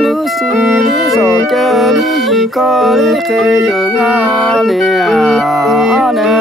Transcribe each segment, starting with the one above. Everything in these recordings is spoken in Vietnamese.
li nu su li so ke li yi ko li ke yo nga ne a ne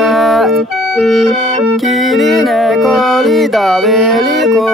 ki li ne ko li da ve li ko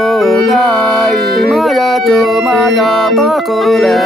nga yu ma ya cho ma ga ta ko le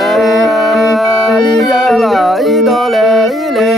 li ya la i do le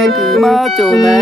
i le ku ma cho me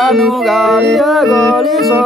a nu ga li ya go li so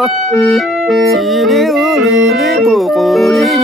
si li u lu li po ko li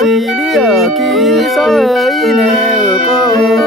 chỉ li ở ký so i ne o ko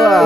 a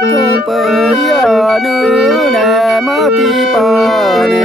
Thơ bờ ya nu nè ma ti pa nè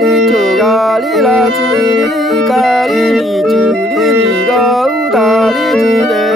Li chu ga li la chi li ka li mi chu li mi ga u ta li chi ve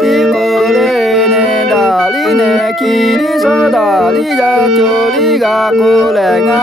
Ti ko le nè da li nè ki li sa da li ga chu li ga ko le nga.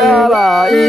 Ya la i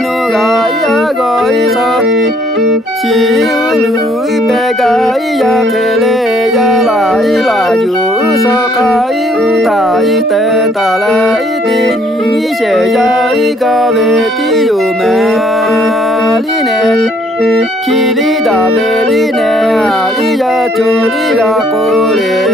chiếu chỉ lùi bè gái ya khê lê ya lại là giữa so cái tại u tê ta lại tin y sẽ giải ca về tí dù mẹ. Lý nè, khi lý đà về lý nè, lý ya cho lý ga cô lê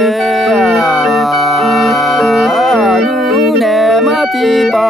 nu nè ma ti pa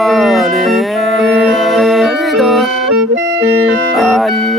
nè. Li do an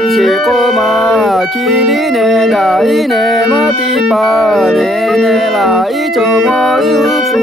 che ko ma ki li ne da i ne ma ti pa ne ne la i cho mo i u fu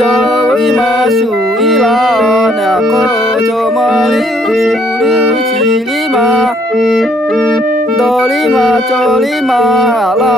yo i ma su i la na ko cho mo li u fu li u chi li ma do li ma cho li ma la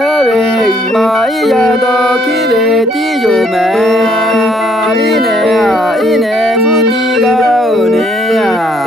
he ve i ma i ya do ki ve ti yo ma li ne a i ne fu ti ga o ne a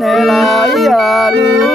nè la ya lu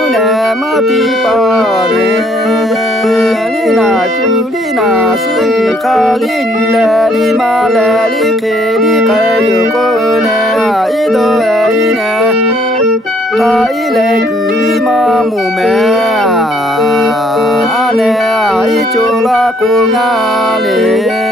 nè ai chú la cô nè i nè.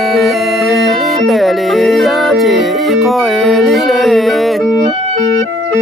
Nga li ya chỉ coi li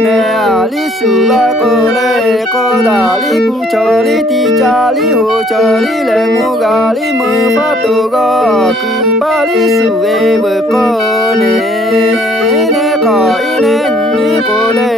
nè à li su la cô lê cô đà li cu cho li ti cha li hồ cho li lê mu gà li mu phát tu gà cứ ba li su về vợ cô nè. Nè khó i nè nhị cô lê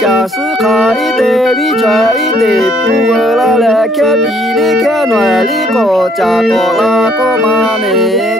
cha sư khá i tê bi cha i tê pu la lê kê bi li kê nòi li cô cha cô la cô ma nè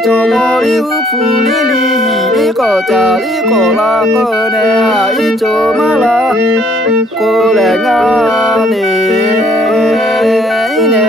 cho mò li u phu li li hi li cô cha li cô la cô nè. I cho ma la, cô lê nga nè i nè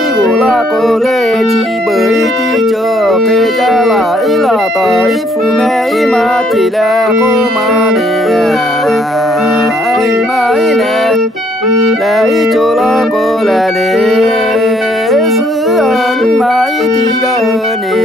i cô la cô lê chi bởi đi cho kê cha i phu mẹ i ma chỉ lê cô ma nè i ma i nè. Lê i cho la cô lê nè sư ân ma i ti ga nè.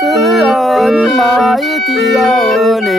Sư ân ma i ti ga nè.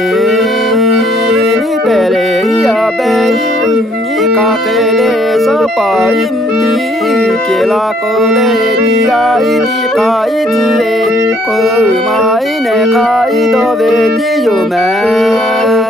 Ni ca kê lê sơ pa im ti kê la cô lê ti la i ti ka i ti lê. Cô ma i ne ka i do ve ti yo ma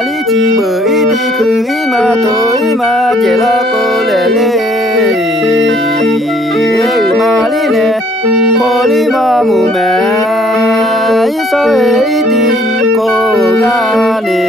li ti bờ i ti khứ i ma to i ma kê la cô lê lê. Ma li ne cô li ma mu ma i sơ i ti cô ga nè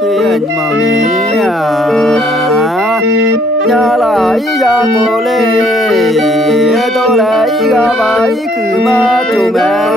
xuyên màu nè à. nhà lại nhà cô lê tôi lại i bãi cứ ma chủ mẹ.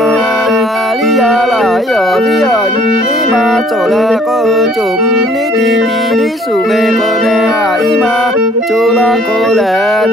Lý ya lại ở li ở ni mà chỗ là có chùm đi đi đi đi su về cô nè. Ai mà chỗ là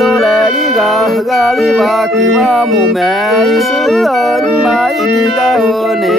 có ga li ba ki gà mu me i su an ma i ti ga ho ne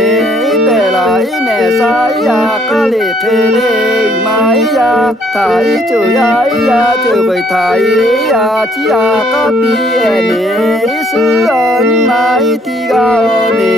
i pe la bè lại sa sai ya cá pe thế ma i ya ta i chu ya ya chu bai ta i ya chi ya ka pi e ne i su an ma i ti ga ho ne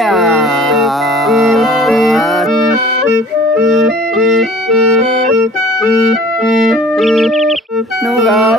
ya Thank you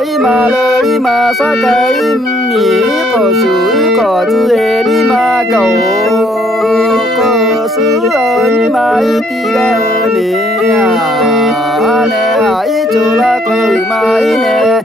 gai ma lơ ma sa cái mi có suối có chữ e đi ma cầu có sư ơn ma ti ga nè à. Nè ai chỗ la có ma nè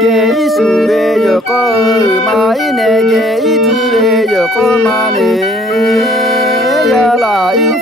cái su về giờ có ma nè cái chữ về có ma nè ya la yêu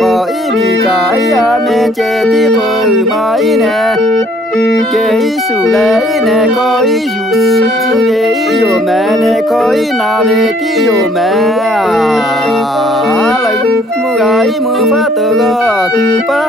có ý mi cái à mẹ chế đi bờ mãi nè. Cái su lệ nè, có ý yêu sư về yêu mẹ nè, có ý na về đi yêu mẹ à. Lại mua cái mua phát tờ gà cứ ba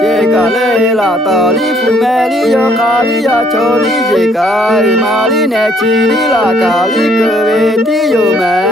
chế cả lệ là tờ đi phú mẹ đi yo cả đi ya cho đi chế cả mà đi nè, chỉ đi là cả đi cơ về đi yêu mẹ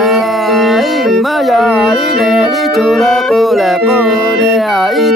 ai đi nè đi chỗ là cô là cô nè ai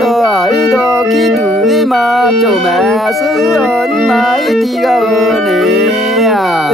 đó ai đó khi tu đi mà chỗ mẹ sư ơn mãi đi ga nè à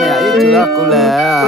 nè ai chỗ là cô là